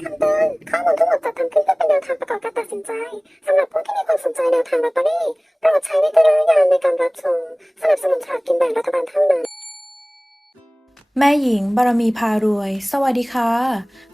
คำเตือนข้อมูลทั้งหมดจัดทำขึ้นเพื่อเป็นแนวทางประกอบการตัดสินใจสำหรับผู้ที่มีความสนใจแนวทางลอตเตอรี่โปรดใช้วิจารณญาณในการรับชมสนับสนุนฉลากกินแบ่งรัฐบาลเท่านั้นแม่หญิงบารมีพารวย สวัสดีค่ะ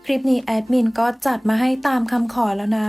คลิปนี้แอดมินก็จัดมาให้ตามคำขอแล้วนะ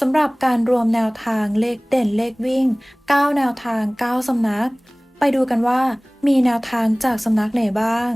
สำหรับการรวมแนวทางเลขเด่นเลขวิ่ง 9 แนวทาง 9สำนัก ไปดูกันว่ามีแนวทางจากสำนักไหนบ้าง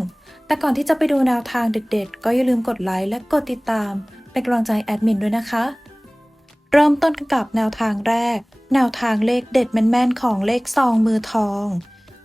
แต่ก่อนที่จะไปดูแนวทางเด็ดๆ ก็อย่าลืมกดไลค์และกดติดตาม เป็นกำลังใจแอดมินด้วยนะคะ เริ่มต้นกันกับแนวทางแรก แนวทางเลขเด็ดแม่นๆของเลขซองมือทอง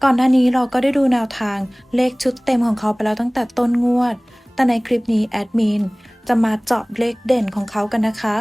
ก่อนหน้านี้เราก็ได้ดูแนวทางเลขชุดเต็มของเขาไปแล้วตั้งแต่ต้นงวด แต่ในคลิปนี้แอดมินจะมาเจาะเลขเด่นของเขากันนะคะ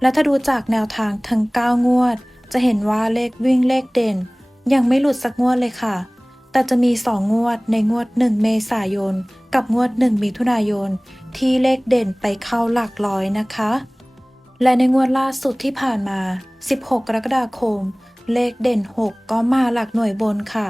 และถ้าดูจากแนวทางทั้ง 9 งวด จะเห็นว่าเลขวิ่งเลขเด่น ยังไม่หลุดสักงวดเลยค่ะ แต่จะมี 2 งวดในงวด 1 เมษายน กับงวด 1 มิถุนายน ที่เลขเด่นไปเข้าหลักร้อยนะคะ และในงวดล่าสุดที่ผ่านมา 16 กรกฎาคม เลขเด่น 6 ก็มาหลักหน่วยบนค่ะ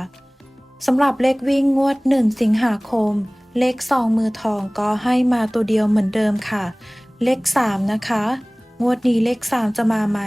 สำหรับเลขวิ่งงวด 1 สิงหาคม เลขซองมือทองก็ให้มาตัวเดียวเหมือนเดิมค่ะ เลข 3 นะคะ งวดนี้เลข 3 จะมาไหม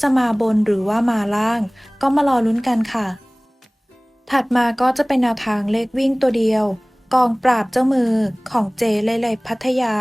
จะมาบนหรือว่ามาล่าง ก็มารอลุ้นกันค่ะ ถัดมาก็จะเป็นแนวทางเลขวิ่งตัวเดียว กองปราบเจ้ามือของเจเลไลยพัทยา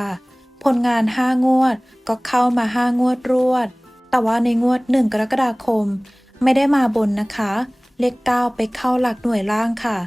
ผลงาน 5 งวดก็เข้ามา 5 งวดรวด แต่ว่าในงวด 1 กรกฎาคม ไม่ได้มาบนนะคะ เลข 9 ไปเข้าหลักหน่วยล่างค่ะ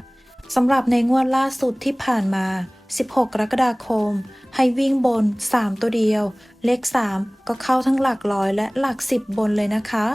สำหรับในงวดล่าสุดที่ผ่านมา 16 กรกฎาคม ให้วิ่งบน 3 ตัวเดียว เลข 3 ก็เข้าทั้งหลักร้อยและหลัก 10 บนเลยนะคะ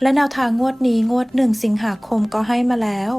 และแนวทางงวดนี้งวด1สิงหาคมก็ให้มาแล้ว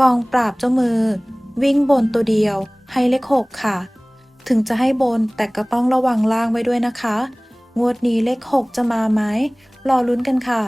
กองปราบเจ้ามือ วิ่งบนตัวเดียว ให้เลข6ค่ะ ถึงจะให้บนแต่ก็ต้องระวังล่างไว้ด้วยนะคะ งวดนี้เลข6จะมาไหมรอลุ้นกันค่ะ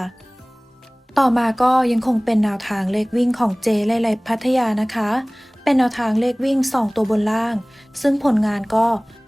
ต่อมาก็ยังคงเป็นแนวทางเลขวิ่งของเจไลไลพัทยานะคะ เป็นแนวทางเลขวิ่ง 2 ตัวบนล่าง ซึ่งผลงานก็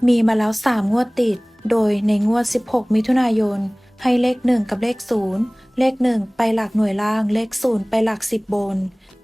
มีมาแล้ว 3 งวดติด โดยในงวด 16 มิถุนายน ให้เลข 1 กับเลข 0 เลข 1 ไปหลักหน่วยล่าง เลข 0 ไปหลัก 10 บน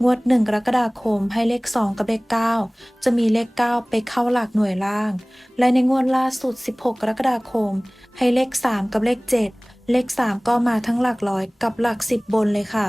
งวด 1 กรกฎาคมให้เลข 2 กับเลข 9 จะมีเลข 9 ไปเข้าหลักหน่วยล่าง และในงวดล่าสุด 16 กรกฎาคม ให้เลข 3 กับเลข 7 เลข 3 ก็มาทั้งหลักร้อยกับหลัก 10 บนเลยค่ะ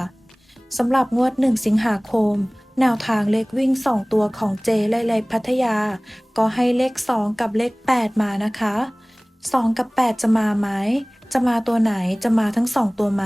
สำหรับงวด 1 สิงหาคม แนวทางเลขวิ่ง 2 ตัวของเจไลไลพัทยา ก็ให้เลข 2 กับเลข 8 มานะคะ 2 กับ 8 จะมาไหม จะมาตัวไหนจะมาทั้ง 2 ตัวไหม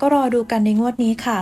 ก็รอดูกันในงวดนี้ค่ะ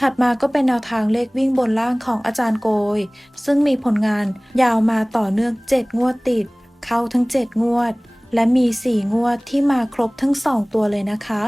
ถัดมาก็เป็นแนวทางเลขวิ่งบนล่างของอาจารย์โกย ซึ่งมีผลงานยาวมาต่อเนื่อง 7 งวดติด เข้าทั้ง 7 งวด และมี 4 งวดที่มาครบทั้ง 2 ตัวเลยนะคะ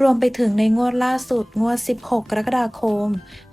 รวมไปถึงในงวดล่าสุดงวด 16 กรกฎาคม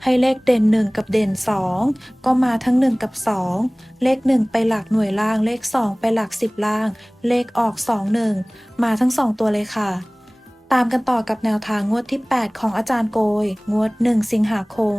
ให้เลขเด่น 1 กับเด่น 2 ก็มาทั้ง 1 กับ 2 เลข 1 ไปหลักหน่วยล่าง เลข 2 ไปหลัก 10 ล่าง เลขออก 2 1 มาทั้ง 2 ตัวเลยค่ะ ตามกันต่อกับแนวทางงวดที่ 8 ของอาจารย์โกย งวด 1 สิงหาคม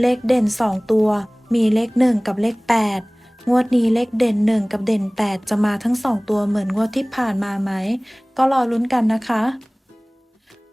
เลขเด่น 2 ตัว มีเลข 1 กับเลข 8งวดนี้เลขเด่น 1 กับเด่น 8 จะมาทั้ง 2 ตัวเหมือนงวดที่ผ่านมาไหม ก็รอลุ้นกันนะคะ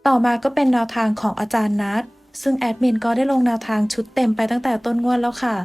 ต่อมาก็เป็นแนวทางของอาจารย์นัดซึ่งแอดมินก็ได้ลงแนวทางชุดเต็มไปตั้งแต่ต้นงวดแล้วค่ะ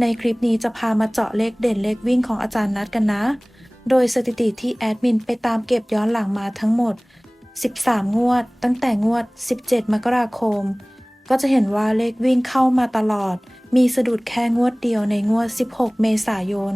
ในคลิปนี้จะพามาเจาะเลขเด่นเลขวิ่งของอาจารย์นัดกันนะ โดยสถิติที่แอดมินไปตามเก็บย้อนหลังมาทั้งหมด 13 งวด ตั้งแต่งวด 17 มกราคม ก็จะเห็นว่าเลขวิ่งเข้ามาตลอด มีสะดุดแค่งวดเดียวในงวด 16 เมษายน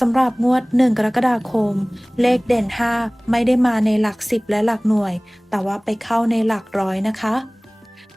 สำหรับงวด 1 กรกฎาคม เลขเด่น 5 ไม่ได้มาในหลัก 10 และหลักหน่วย แต่ว่าไปเข้าในหลักร้อยนะคะ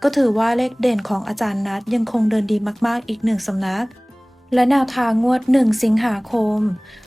ก็ถือว่าเลขเด่นของอาจารย์นัดยังคงเดินดีมากๆ อีกหนึ่งสำนัก และแนวทางงวด 1 สิงหาคม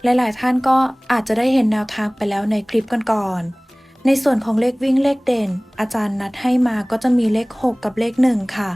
หลายๆ ท่านก็อาจจะได้เห็นแนวทางไปแล้วในคลิปก่อนๆในส่วนของเลขวิ่งเลขเด่น อาจารย์นัดให้มาก็จะมีเลข 6 กับเลข 1 ค่ะ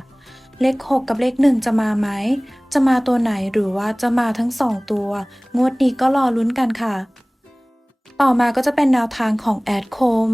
เลข 6 กับเลข 1 จะมาไหม จะมาตัวไหนหรือว่าจะมาทั้ง 2 ตัว งวดนี้ก็รอลุ้นกันค่ะ ต่อมาก็จะเป็นแนวทางของแอดคม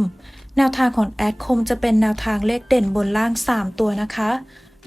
แนวทางของแอดคมจะเป็นแนวทางเลขเด่นบนล่าง 3 ตัวนะคะ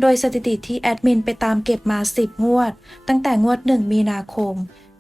โดยสถิติที่แอดมินไปตามเก็บมา 10 งวด ตั้งแต่งวด 1 มีนาคม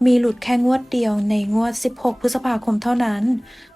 มีหลุดแค่งวดเดียวในงวด 16 พฤษภาคมเท่านั้น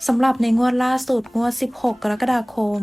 สำหรับในงวดล่าสุดงวด 16 กรกฎาคม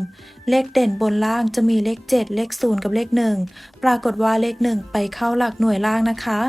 เลขเด่นบนล่างจะมีเลข 7 เลข 0 กับเลข 1 ปรากฏว่าเลข 1 ไปเข้าหลักหน่วยล่างนะคะ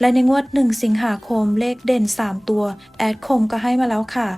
และในงวด 1 สิงหาคมเลขเด่น 3 ตัว แอดคมก็ให้มาแล้วค่ะ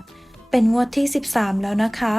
เป็นงวดที่ 13 แล้วนะคะ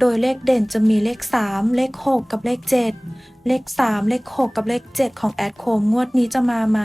โดยเลขเด่นจะมีเลข 3 เลข 6 กับเลข 7 เลข 3 เลข 6 กับเลข 7 ของแอดคมงวดนี้จะมาไหม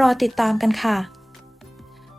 รอติดตามกันค่ะ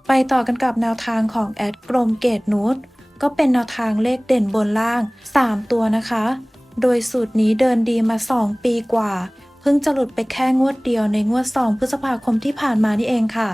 ไปต่อกันกับแนวทางของแอดกรมเกตนูตก็เป็นแนวทางเลขเด่นบนล่าง 3 ตัวนะคะ โดยสูตรนี้เดินดีมา 2 ปีกว่า เพิ่งจะหลุดไปแค่งวดเดียวในงวด 2 พฤษภาคมที่ผ่านมานี่เองค่ะ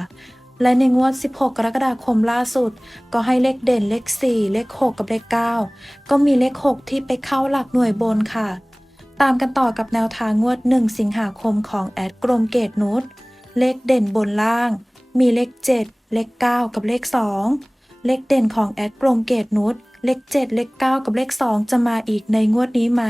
และในงวด 16 กรกฎาคมล่าสุด ก็ให้เลขเด่นเลข 4 เลข 6 กับเลข 9 ก็มีเลข 6 ที่ไปเข้าหลักหน่วยบนค่ะ ตามกันต่อกับแนวทางงวด 1 สิงหาคมของแอดกรมเกตนูตเลขเด่นบนล่าง มีเลข 7 เลข 9 กับเลข 2 เลขเด่นของแอดกรมเกตนูตเลข 7 เลข 9 กับเลข 2 จะมาอีกในงวดนี้ไหม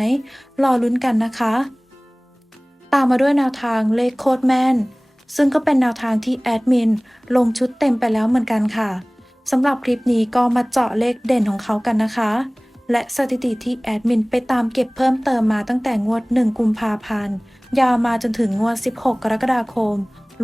รอลุ้นกันนะคะ ตามมาด้วยแนวทางเลขโคตรแมนซึ่งก็เป็นแนวทางที่แอดมินลงชุดเต็มไปแล้วเหมือนกันค่ะสำหรับคลิปนี้ก็มาเจาะเลขเด่นของเขากันนะคะ และสถิติที่แอดมินไปตามเก็บเพิ่มเติมมาตั้งแต่งวด 1 กุมภาพันธ์ ยาวมาจนถึงงวด 16 กรกฎาคม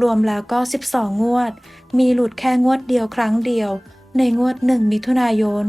รวมแล้วก็ 12 งวด มีหลุดแค่งวดเดียวครั้งเดียว ในงวด 1 มิถุนายน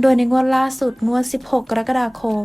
โดยในงวดล่าสุดงวด 16 กรกฎาคม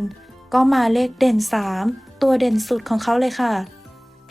ก็มาเลขเด่น 3 ตัวเด่นสุดของเขาเลยค่ะ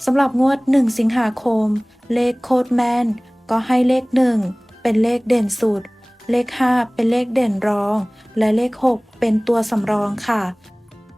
สำหรับงวด 1 สิงหาคม เลขโคดแมนก็ให้เลข 1 เป็นเลขเด่นสุด เลข 5 เป็นเลขเด่นรอง และเลข 6 เป็นตัวสำรองค่ะ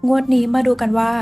งวดนี้มาดูกันว่า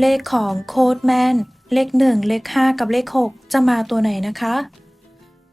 เลขของโคดแมน เลข 1 เลข 5 กับเลข 6 จะมาตัวไหนนะคะ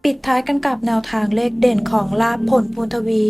ปิดท้ายกันกับแนวทางเลขเด่นของลาบผลพูนทวี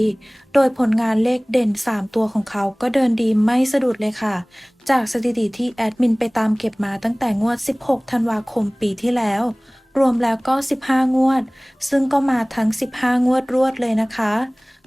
โดยผลงานเลขเด่น 3 ตัวของเขาก็เดินดีไม่สะดุดเลยค่ะ จากสถิติที่แอดมินไปตามเก็บมาตั้งแต่งวด 16 ธันวาคมปีที่แล้ว รวมแล้วก็ 15 งวด ซึ่งก็มาทั้ง 15 งวดรวดเลยนะคะ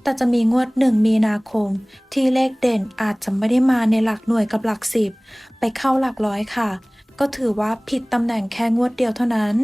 แต่จะมีงวด 1 มีนาคม ที่เลขเด่นอาจจะไม่ได้มาในหลักหน่วยกับหลักสิบไปเข้าหลักร้อยค่ะ ก็ถือว่าผิดตำแหน่งแค่งวดเดียวเท่านั้น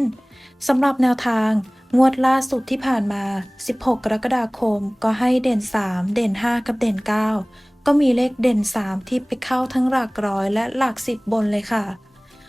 สำหรับแนวทางงวดล่าสุดที่ผ่านมา 16 กรกฎาคม ก็ให้เด่น 3 เด่น 5 กับเด่น 9 ก็มีเลขเด่น 3 ที่ไปเข้าทั้งหลักร้อยและหลักสิบบนเลยค่ะ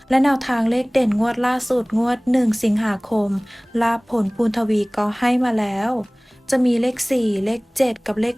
และแนวทางเลขเด่นงวดล่าสุดงวด 1 สิงหาคม ลาผลปูนทวีก็ให้มาแล้ว จะมีเลข 4 เลข 7 กับเลข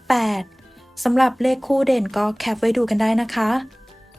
8สำหรับเลขคู่เด่นก็แคปไว้ดูกันได้นะคะ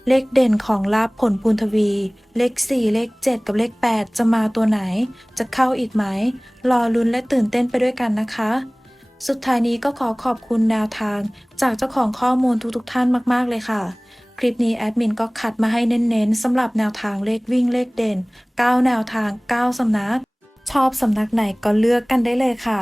เลขเด่นของลาภผลพูนทวี เลข 4 เลข 7 กับเลข 8 จะมาตัวไหน จะเข้าอีกไหม รอลุ้นและตื่นเต้นไปด้วยกันนะคะ สุดท้ายนี้ก็ขอขอบคุณแนวทาง จากเจ้าของข้อมูลทุกๆท่านมากๆเลยค่ะ คลิปนี้แอดมินก็คัดมาให้เน้นๆสำหรับแนวทางเลขวิ่งเลขเด่น 9 แนวทาง 9สำนัก ชอบสำนักไหนก็เลือกกันได้เลยค่ะ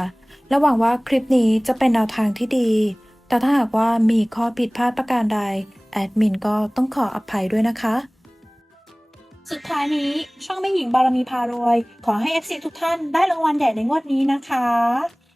และหวังว่าคลิปนี้จะเป็นแนวทางที่ดี แต่ถ้าหากว่ามีข้อผิดพลาดประการใด แอดมินก็ต้องขออภัยด้วยนะคะ สุดท้ายนี้ช่องแม่หญิงบารมีพารวย ขอให้ FC ทุกท่านได้รางวัลใหญ่ในงวดนี้นะคะ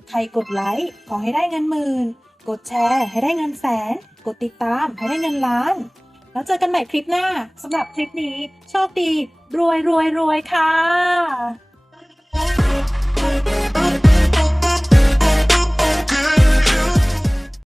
ใครกดไลค์ขอให้ได้เงินหมื่น กดแชร์ให้ได้เงินแสน กดติดตามให้ได้เงินล้าน แล้วเจอกันใหม่คลิปหน้าสำหรับคลิปนี้โชคดี รวยรวยรวยค่ะ